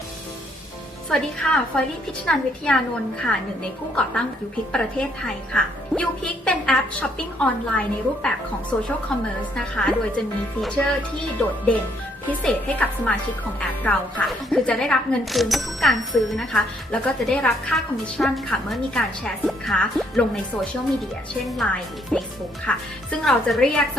Thank you. สวัสดีค่ะ ฟอยลี่พิชนันวิทยานนท์ค่ะ หนึ่งในผู้ก่อตั้งยูพิกประเทศไทยค่ะยูพิกเป็นแอปช้อปปิ้งออนไลน์ในรูปแบบของโซเชียลคอมเมอร์สนะคะ โดยจะมีฟีเจอร์ที่โดดเด่นพิเศษให้กับสมาชิกของแอปเราค่ะ คือจะได้รับเงินคืนทุกการซื้อนะคะ แล้วก็จะได้รับค่าคอมมิชชั่นค่ะ เมื่อมีการแชร์สินค้า ลงในโซเชียลมีเดียเช่น Line หรือ Facebook ค่ะ ซึ่งเราจะเรียกส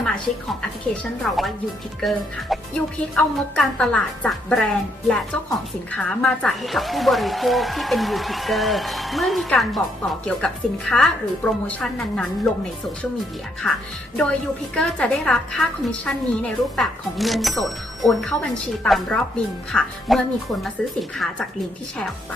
มาชิกของแอปพลิเคชันเราว่า u p i c k e r ค่ะ u p i c เอางบการตลาดจากแบรนด์ และเจ้าของสินค้ามาจ่ายให้กับผู้บริโภคที่เป็น u p i c k e r เมื่อมีการบอกต่อเกี่ยวกับสินค้า หรือโปรโมชั่นนั้นๆ ลงในโซเชียลมีเดียค่ะ โดย u p i c k e r จะได้รับค่าคอมมิชชั่นนี้ในรูปแบบของเงินสด โอนเข้าบัญชีตามรอบบินค่ะ เมื่อมีคนมาซื้อสินค้าจากลิงก์ที่แชร์ออกไป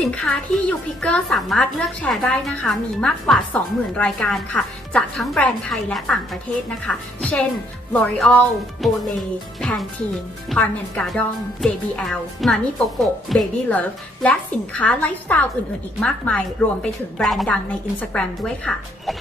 สินค้าที่ u p i c k e r สามารถเลือกแชร์ได้นะคะ มีมากกว่า 20,000 รายการค่ะ จากทั้งแบรนด์ไทยและต่างประเทศนะคะ เช่น L'Oreal, Olay, Pantene, Harman Kardon, JBL, Mami Poco, Baby Love และสินค้าไลฟ์สไตล์อื่น ๆ อีกมากมาย รวมไปถึงแบรนด์ดังใน Instagram ด้วยค่ะ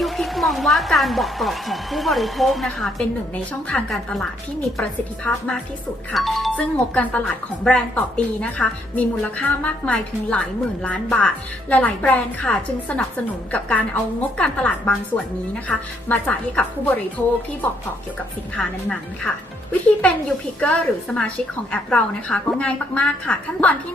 ยูพิกมองว่าการบอกต่อของผู้บริโภคนะคะ เป็นหนึ่งในช่องทางการตลาดที่มีประสิทธิภาพมากที่สุดค่ะ ซึ่งงบการตลาดของแบรนด์ต่อปีนะคะ มีมูลค่ามากมายถึงหลายหมื่นล้านบาท หลาย ๆ แบรนด์ค่ะ จึงสนับสนุนกับการเอางบการตลาดบางส่วนนี้นะคะ มาจ่ายให้กับผู้บริโภคที่บอกต่อเกี่ยวกับสินค้านั้นๆ ค่ะ วิธีเป็น u p i c k e r หรือสมาชิกของแอปเรานะคะ ก็ง่ายมากๆค่ะ ขั้นตอนที่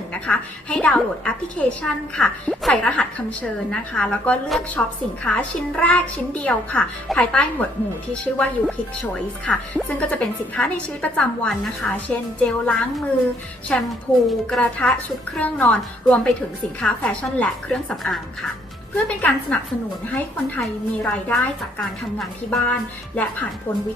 1 นะคะ ให้ดาวน์โหลดแอปพลิเคชันค่ะ ใส่รหัสคำเชิญนะคะ แล้วก็เลือกช็อปสินค้าชิ้นแรกชิ้นเดียวค่ะ ภายใต้หมวดหมู่ที่ชื่อว่า u p i c Choice ค่ะ ซึ่งก็จะเป็นสินค้าในชีวิตประจำวันนะคะ เช่น เจลล้างมือ แชมพู กระทะชุดเครื่องนอน รวมไปถึงสินค้าแฟชั่นและเครื่องสำอางค่ะ เพื่อเป็นการสนับสนุนให้คนไทยมีรายได้จากการทำงานที่บ้าน และผ่านพ้นวิ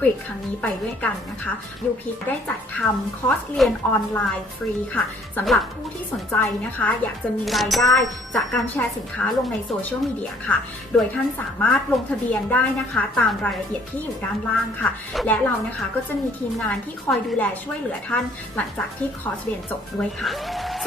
กฤตครั้งนี้ไปด้วยกันนะคะยูพิได้จัดทำคอร์สเรียนออนไลน์ฟรีค่ะสำหรับผู้ที่สนใจนะคะ อยากจะมีรายได้จากการแชร์สินค้าลงในโซเชียลมีเดียค่ะ โดยท่านสามารถลงทะเบียนได้นะคะ ตามรายละเอียดที่อยู่ด้านล่างค่ะ และเรานะคะก็จะมีทีมงานที่คอยดูแลช่วยเหลือท่าน หลังจากที่คอร์สเรียนจบด้วยค่ะ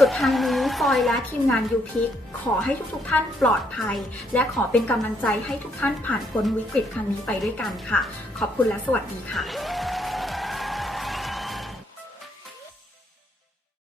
สุดท้ายนี้ฟอยและทีมงานยูพิกขอให้ทุกๆท่านปลอดภัย และขอเป็นกำลังใจให้ทุกท่านผ่านพ้นวิกฤตครั้งนี้ไปด้วยกันค่ะ ขอบคุณและสวัสดีค่ะ